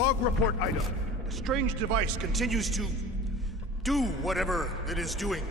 Log report item. The strange device continues to do whatever it is doing.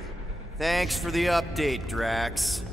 Thanks for the update, Drax.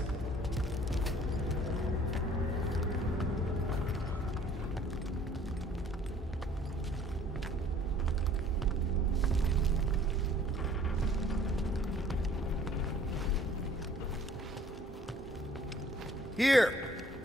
Here!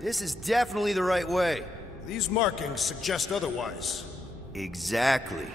This is definitely the right way. These markings suggest otherwise. Exactly.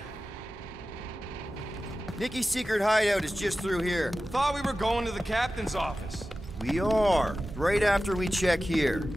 Nikki's secret hideout is just through here. Thought we were going to the captain's office. We are, right after we check here.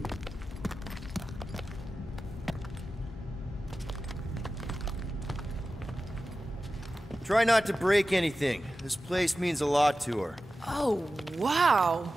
Try not to break anything. This place means a lot to her. Oh, wow.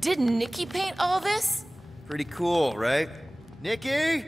Did Nikki paint all this? Pretty cool, right? Nikki?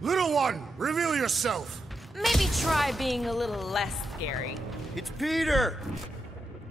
Little one, reveal yourself! Maybe try being a little less scary. It's Peter!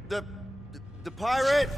The... the, the pirate?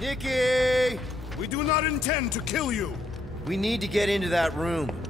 Nikki! We do not intend to kill you! We need to get into that room.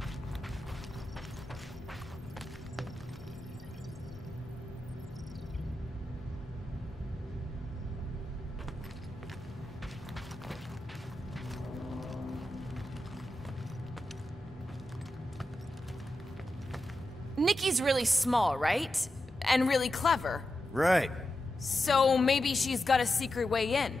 Really small, right? And really clever. Right. So maybe she's got a secret way in.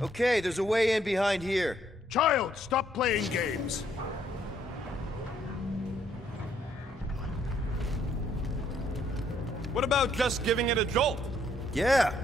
Okay, there's a way in behind here. Child, stop playing games! What about just giving it a jolt? Yeah,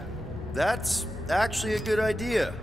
that's actually a good idea.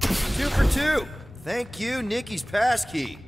Two for two. Thank you, Nikki's passkey.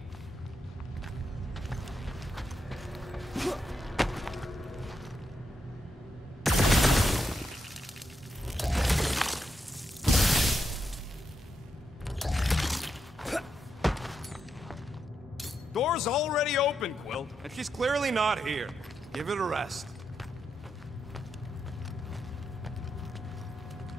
Door's already open, Quill, and she's clearly not here. Give it a rest.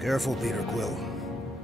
Careful, Peter Quill.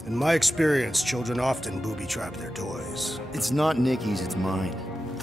In my experience, children often booby-trap their toys. It's not Nikki's, it's mine.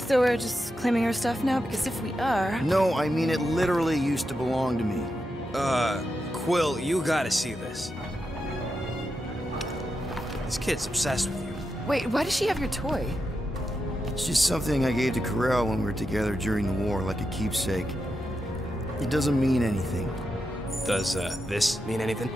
So we're just claiming her stuff now? Because if we are... No, I mean it literally used to belong to me. Uh, Quill, you gotta see this. This kid's obsessed with you. Wait, why does she have your toy? It's just something I gave to Ko-Rel when we were together during the war, like a keepsake. It doesn't mean anything. Does, uh, this mean anything?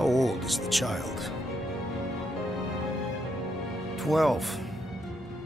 How old is the child? Twelve.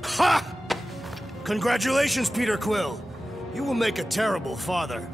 Ha! Congratulations, Peter Quill! You will make a terrible father.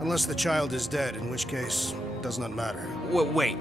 Unless the child is dead, in which case, it does not matter. W wait,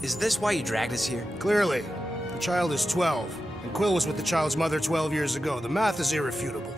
is this why you dragged us here? Clearly, the child is 12, and Quill was with the child's mother 12 years ago. The math is irrefutable.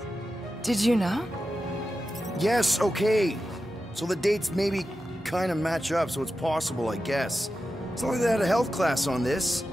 Did you know? Yes, okay. So the dates maybe kind of match up, so it's possible, I guess. It's not like they had a health class on this.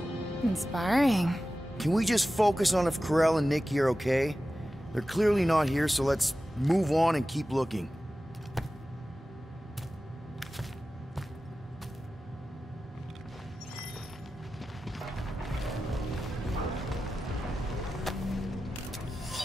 Inspiring. Can we just focus on if Ko-Rel and Nikki are okay? They're clearly not here, so let's move on and keep looking.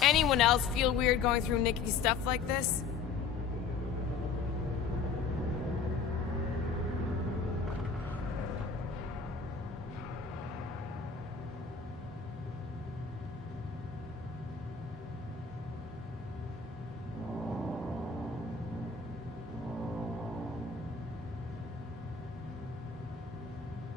Anyone else feel weird going through Nikki's stuff like this?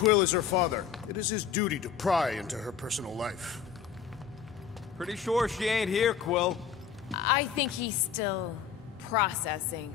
Quill is her father. It is his duty to pry into her personal life. Pretty sure she ain't here, Quill. I think he's still Processing.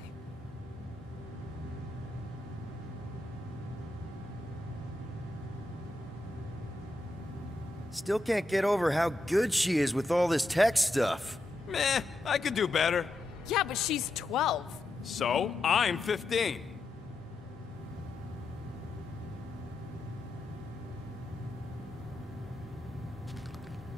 Still can't get over how good she is with all this tech stuff. Meh, I could do better. Yeah, but she's 12. So, I'm 15.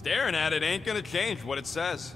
Staring at it ain't gonna change what it says.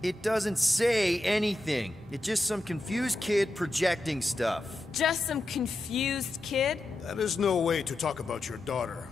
It doesn't say anything. It's just some confused kid projecting stuff. Just some confused kid? That is no way to talk about your daughter.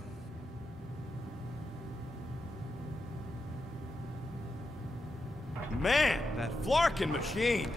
Man, that Flarkin machine!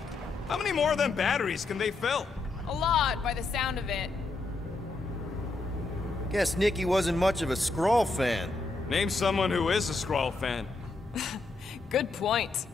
How many more of them batteries can they fill? A lot, by the sound of it. Guess Nikki wasn't much of a Skrull fan. Name someone who is a Skrull fan. Good point.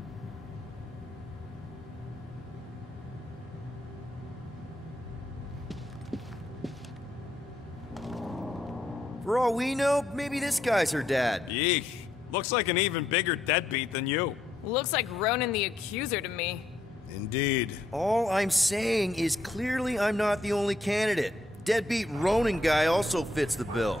For all we know, maybe this guy's her dad. Yeesh. Looks like an even bigger deadbeat than you. Looks like Ronan the Accuser to me. Indeed. All I'm saying is clearly I'm not the only candidate. Deadbeat Ronan guy also fits the bill.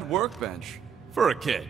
Bad workbench. For a kid.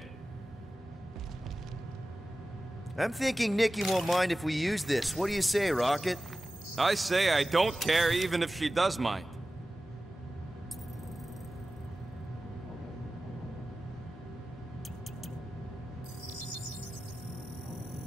I'm thinking Nikki won't mind if we use this. What do you say, Rocket? I say I don't care even if she does mind.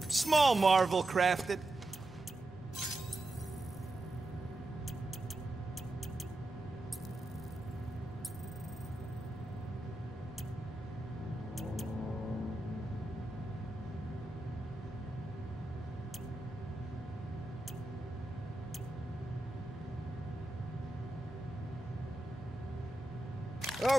Small marvel crafted.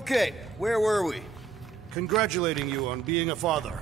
Okay, where were we? Congratulating you on being a father.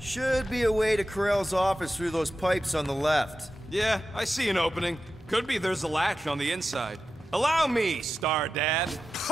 Should be a way to Ko-Rel's office through those pipes on the left. Yeah, I see an opening. Could be there's a latch on the inside. Allow me, Star Dad.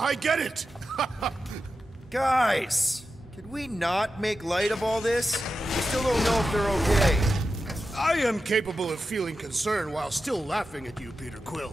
I get it! Guys, could we not make light of all this? We still don't know if they're okay. I am capable of feeling concern while still laughing at you, Peter Quill.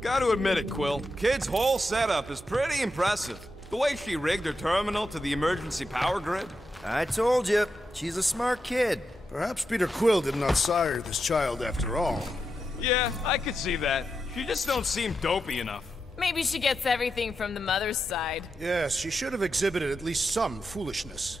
Gotta admit it, Quill. Kid's whole setup is pretty impressive. The way she rigged her terminal to the emergency power grid. I told you, she's a smart kid. Perhaps Peter Quill did not sire this child after all. Yeah, I could see that. She just don't seem dopey enough. Maybe she gets everything from the mother's side. Yes, she should have exhibited at least some foolishness.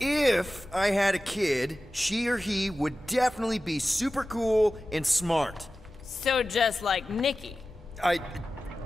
If I had a kid, she or he would definitely be super cool and smart. So just like Nikki. I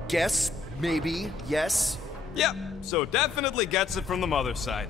guess, maybe, yes. Yep, so definitely gets it from the mother's side.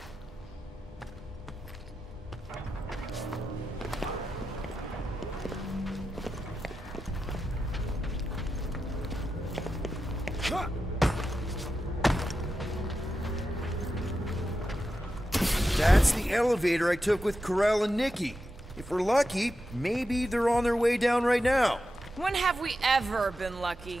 Elevator I took with Ko-Rel and Nikki. If we're lucky, maybe they're on their way down right now. When have we ever been lucky?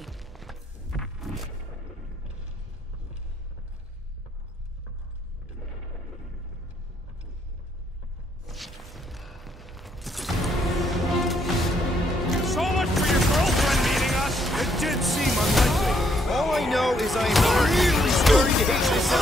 So much for your girlfriend meeting us! It did seem unlikely. All I know is I am really starting to hate this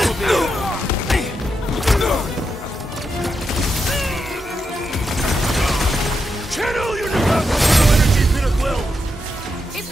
elevator.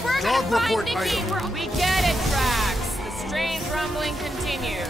we're Dog gonna find report Nikki, item. we're... we get it, Drax. The strange rumbling continues.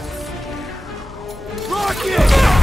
Rocket!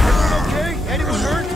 Everyone okay? Anyone hurt?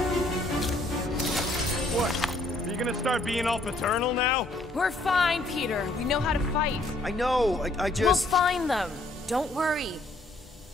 What? Are you gonna start being all paternal now? We're fine, Peter. We know how to fight. I know, I, I We'll just... find them. Don't worry.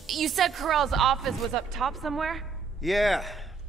You said Ko-Rel's office was up top somewhere? Yeah,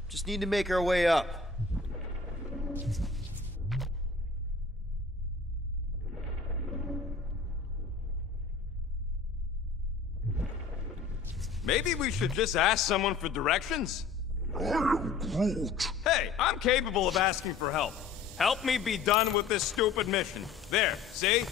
just need to make our way up. Maybe we should just ask someone for directions? I am Groot. Hey, I'm capable of asking for help. Help me be done with this stupid mission. There, see?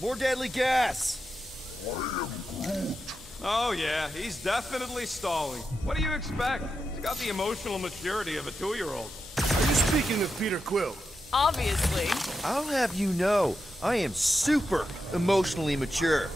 More deadly gas! I am Groot. Oh yeah, he's definitely stalling. What do you expect? He's got the emotional maturity of a two-year-old. Are you speaking of Peter Quill? Obviously. I'll have you know, I am super emotionally mature.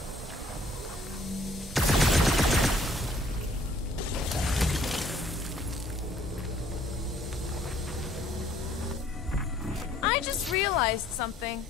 I just realized something.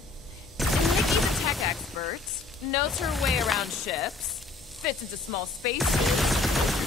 Nikki the tech expert knows her way around ships, fits into small spaces,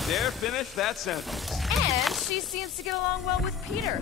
You dare finish that sentence. and she seems to get along well with Peter.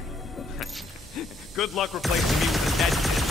Good luck replacing me with a dead kid.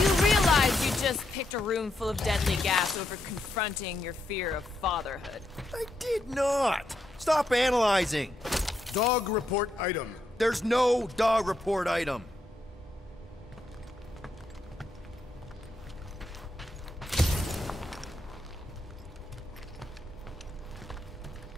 You realize you just picked a room full of deadly gas over confronting your fear of fatherhood. I did not! Stop analyzing! Dog report item. There's no dog report item.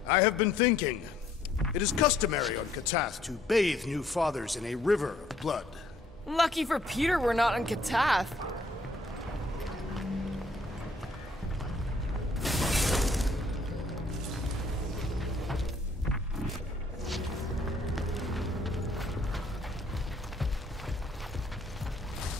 I have been thinking. It is customary on Katath to bathe new fathers in a river of blood. Lucky for Peter we're not on Katath.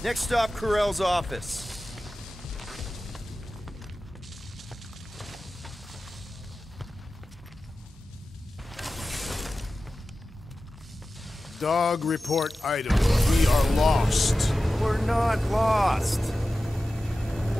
Next stop, Ko-Rel's office. Dog report item. We are lost. We're not lost.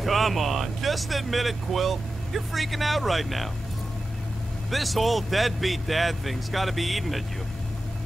Come on, just admit it, Quill. You're freaking out right now. This whole deadbeat dad thing's gotta be eating at you.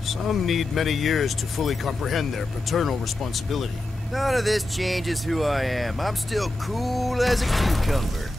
Some need many years to fully comprehend their paternal responsibility. None of this changes who I am. I'm still cool as a cucumber.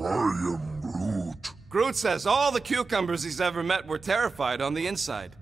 I am Groot. Groot says all the cucumbers he's ever met were terrified on the inside.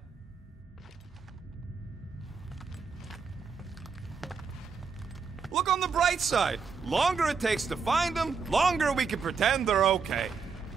Look on the bright side. Longer it takes to find them, longer we can pretend they're okay.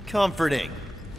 Comforting.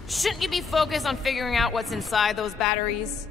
Shouldn't you be focused on figuring out what's inside those batteries?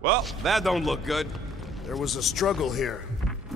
Well, that don't look good. There was a struggle here.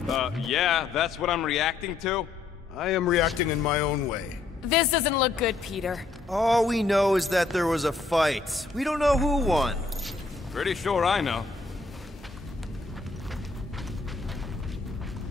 Uh, yeah, that's what I'm reacting to. I am reacting in my own way. This doesn't look good, Peter. All we know is that there was a fight. We don't know who won. Pretty sure I know.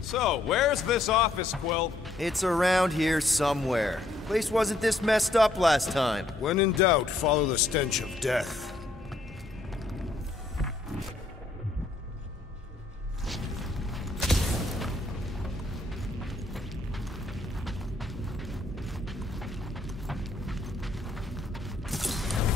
So, where's this office, Quill? It's around here somewhere. Place wasn't this messed up last time. When in doubt, follow the stench of death.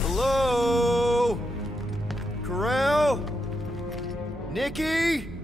Hello? Ko-Rel? Nikki?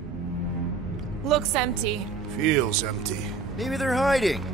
Looks empty. Feels empty. Maybe they're hiding.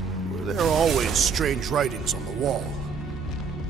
There are always strange writings on the wall.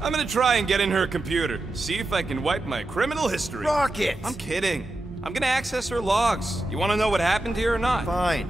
I'm gonna try and get in her computer, see if I can wipe my criminal history. Rocket! I'm kidding. I'm gonna access her logs. You wanna know what happened here or not? Fine.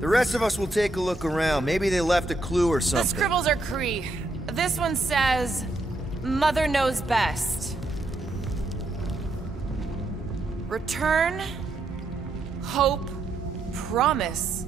The rest of us will take a look around. Maybe they left a clue or something. The something. scribbles are Kree. This one says, Mother knows best. Return, hope, promise.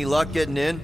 Any luck getting in?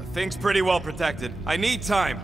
The thing's pretty well protected. I need time.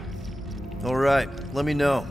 All right, let me know.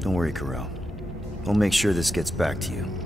Don't worry, Ko-Rel. We'll make sure this gets back to you.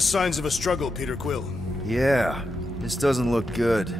Obvious signs of a struggle, Peter Quill. Yeah, this doesn't look good.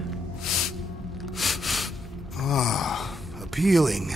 Ah, Appealing.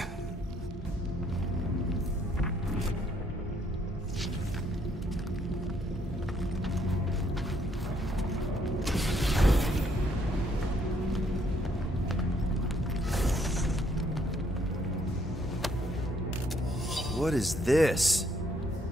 What is this?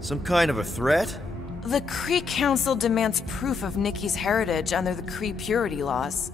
Some kind of a threat? The Kree Council demands proof of Nikki's heritage under the Kree purity laws.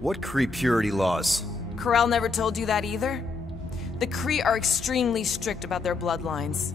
What Kree purity laws? Ko-Rel never told you that either? The Kree are extremely strict about their bloodlines.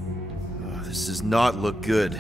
Oh, this does not look good.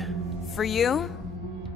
For you?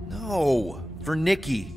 No, for Nikki.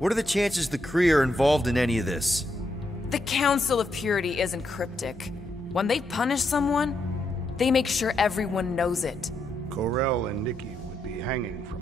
What are the chances the Kree are involved in any of this? The Council of Purity isn't cryptic. When they punish someone, they make sure everyone knows it. Ko-Rel and Nikki would be hanging from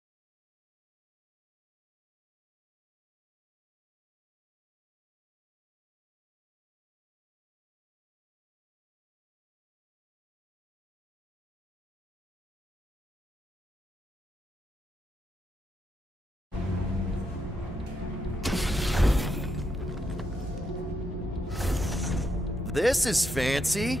This is fancy.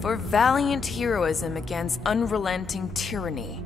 For valiant heroism against unrelenting tyranny.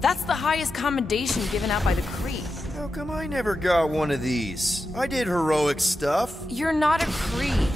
That's the highest commendation given out by the Kree. How come I never got one of these? I did heroic stuff. You're not a Kree.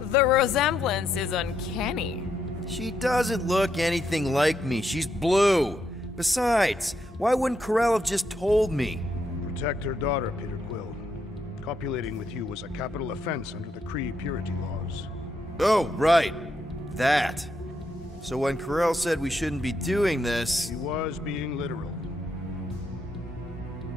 The resemblance is uncanny. She doesn't look anything like me. She's blue. Besides, Why wouldn't Ko-Rel have just told me? Protect her daughter, Peter Quill. Copulating with you was a capital offense under the Kree purity laws. Oh, right. That. So when Ko-Rel said we shouldn't be doing this, He was being literal.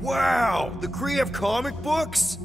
Wow, the Kree have comic books?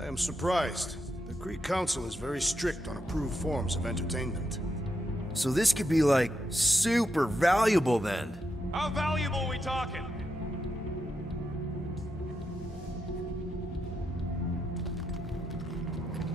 I am surprised. The Kree Council is very strict on approved forms of entertainment. So this could be like super valuable then. How valuable are we talking?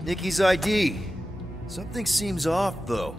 Nikki's ID. Something seems off though.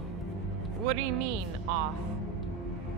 What do you mean, off?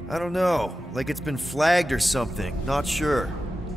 I don't know, like it's been flagged or something, not sure.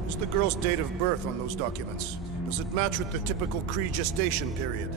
Is the girl's date of birth on those documents? Does it match with the typical Kree gestation period?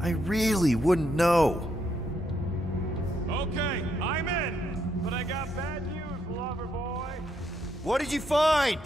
I really wouldn't know. Okay, I'm in. But I got bad news, lover boy. What did you find?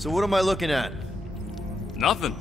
So what am I looking at? Nothing.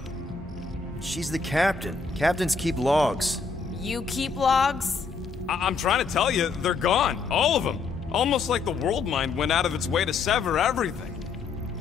She's the captain. Captains keep logs. You keep logs? I- I'm trying to tell you, they're gone. All of them. Almost like the Worldmind went out of its way to sever everything.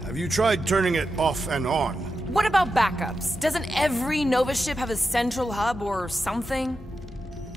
Have you tried turning it off and on? What about backups? Doesn't every Nova ship have a central hub or something?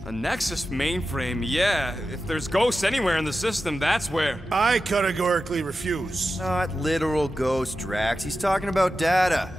A Nexus mainframe, yeah. If there's ghosts anywhere in the system, that's where. I categorically refuse. Not literal ghost, Drax. He's talking about data.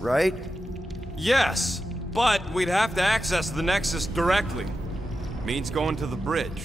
Right? Yes, but we'd have to access the Nexus directly. Means going to the bridge.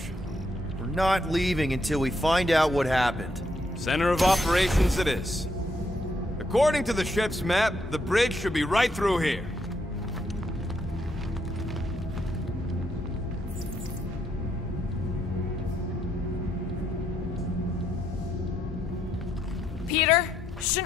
We're not leaving until we find out what happened. Center of operations it is. According to the ship's map, the bridge should be right through here.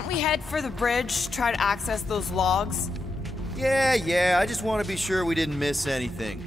Shouldn't we head for the bridge, try to access those logs? Yeah, yeah, I just want to be sure we didn't miss anything.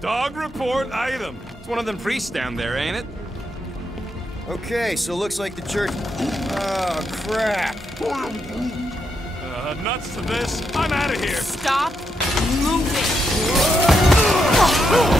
Dog report item. It's one of them priests down there, ain't it? Okay, so looks like the church. Oh, crap. Uh, nuts to this. I'm out of here. Stop moving!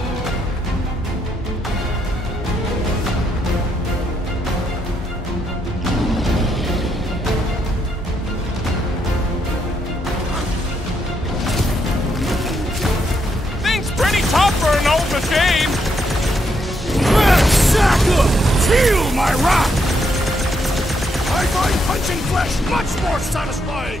much more satisfying!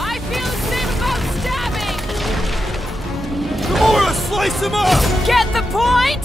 I feel the same about stabbing! Gamora, slice him up! Get the point?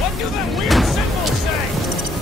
What do them weird symbols say?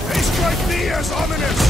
They strike me as ominous!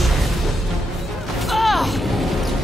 Ugh!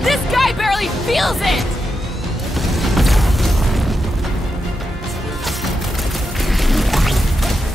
This guy barely feels it!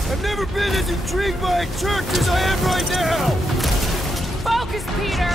I've never been as intrigued by a church as I am right now! Focus, Peter!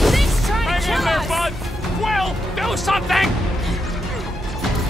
This thing's trying to Hang kill in there, us! bud. Quill, do something.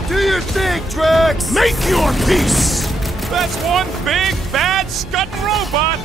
Do your thing, Drax! Make your peace! That's one big, bad, scutting robot.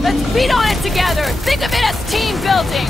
Let's beat on it together! Think of it as team building!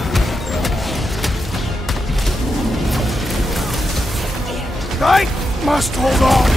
I must hold on!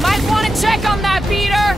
Might want to check on that, Peter!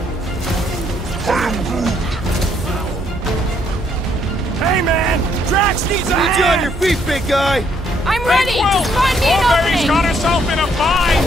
Hey man! Drax needs a Need you on your feet, big guy! I'm ready! Quill, Just find me an Mulberry's got herself in a bind.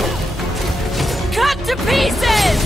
Cut to pieces!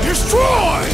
Destroy!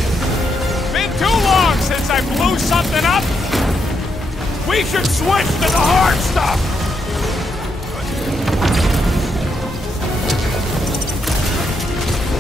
Been too long since I blew something up. We should switch to the hard stuff!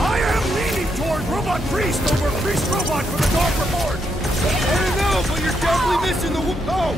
I am leaning toward Robot Priest over Priest Robot for the Dark Report! I don't know, but you're definitely missing the Oh!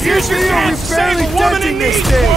Here's your me, chance to save a woman in this need, thing.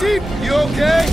Deep, you okay?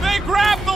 They grabbed the.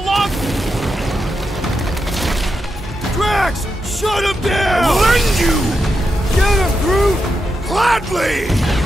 Drax, shut him down! Lend you! Get him, Groot! Gladly!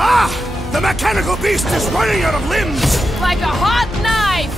Ah! The mechanical beast is running out of limbs! Like a hot knife!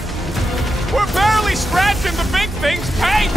We're barely scratching the big thing's paint.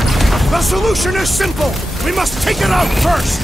The solution is simple! We must take it out first!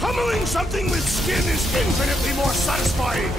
Pummeling something with skin is infinitely more satisfying!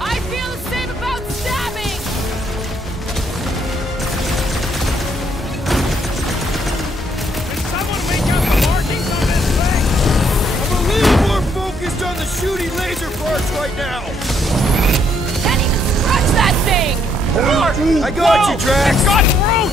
I feel the same about stabbing! Focused on the shooty laser parts right now! Can't even scratch that thing! I got you, Drax! It's got root.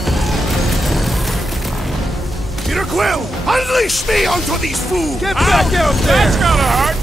Peter Quill, unleash me onto these fools! Get back Ow, out That's there! gotta hurt.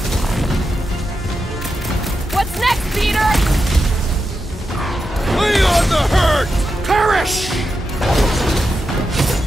What's next, Peter? Lay on the hurt! Perish!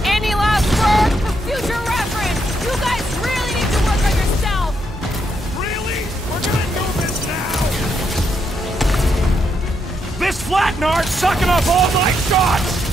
Any last word for future This Flatnard's sucking up all my shots!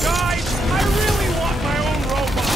Guys, I really want my own robot.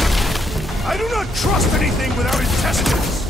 I do not trust anything without intestines!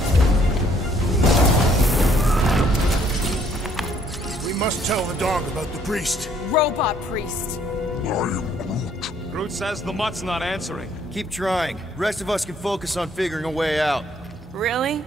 We must tell the dog about the priest. Robot priest. I am Groot. Groot says the mutt's not answering. Keep trying. Rest of us can focus on figuring a way out. Really?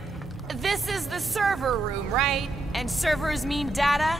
This is the server room, right? And servers mean data?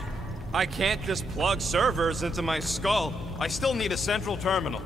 I can't just plug servers into my skull. I still need a central terminal.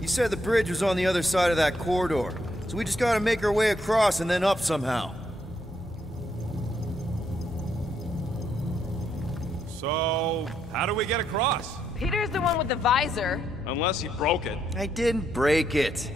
You said the bridge was on the other side of that corridor, so we just gotta make our way across and then up somehow. So, how do we get across? Peter's the one with the visor. Unless he broke it. I didn't break it.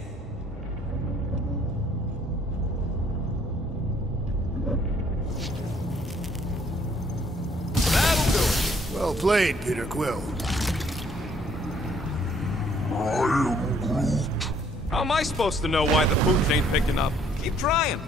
Well played, Peter Quill. I am Groot. How am I supposed to know why the pooch ain't picking up? Keep trying.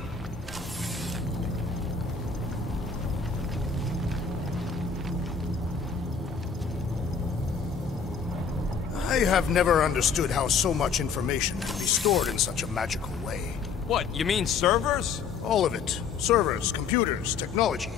I have never understood how so much information can be stored in such a magical way. What, you mean servers? All of it. Servers, computers, technology.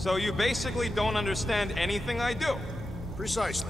So you basically don't understand anything I do? Precisely.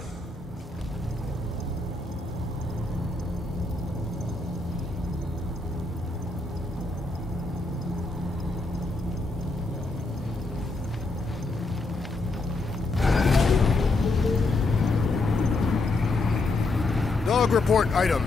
Dog report item.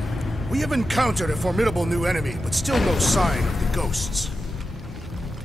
We have encountered a formidable new enemy, but still no sign of the ghosts.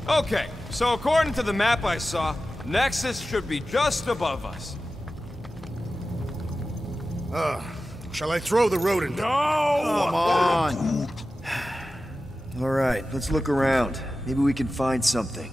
Okay, so according to the map I saw, Nexus should be just above us. Ah, shall I throw the rodent? No! Come on! All right, let's look around. Maybe we can find something.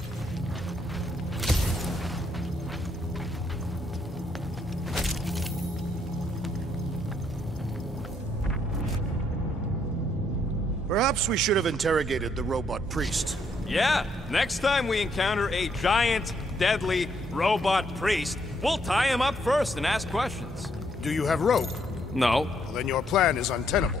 Perhaps we should have interrogated the robot priest. Yeah, next time we encounter a giant, deadly robot priest, we'll tie him up first and ask questions. Do you have rope? No. Well, then your plan is untenable.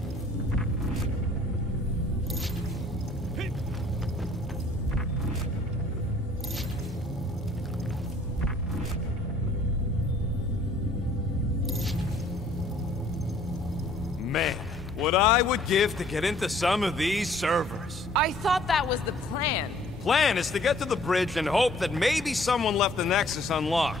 I would give to get into some of these servers. I thought that was the plan. Plan is to get to the bridge and hope that maybe someone left the Nexus unlocked.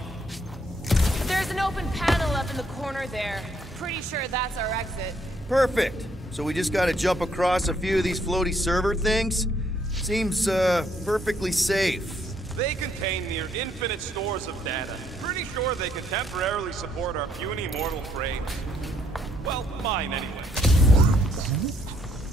There's an open panel up in the corner there. Pretty sure that's our exit. Perfect. So we just gotta jump across a few of these floaty server things? Seems, uh, perfectly safe. They contain near infinite stores of data. Pretty sure they can temporarily support our puny mortal frame. Well, mine anyway.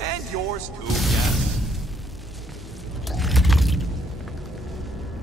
And yours too, yes.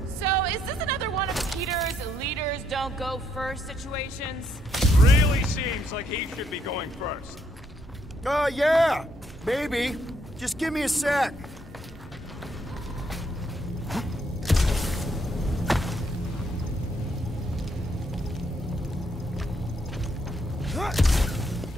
So, is this another one of Peter's leaders don't go first situations? Really seems like he should be going first. Uh, yeah. Maybe. Just give me a sec.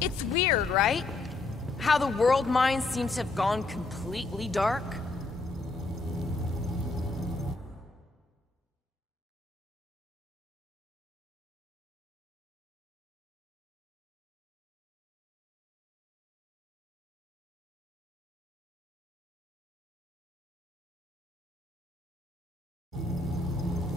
It's weird, right? How the Worldmind seems to have gone completely dark.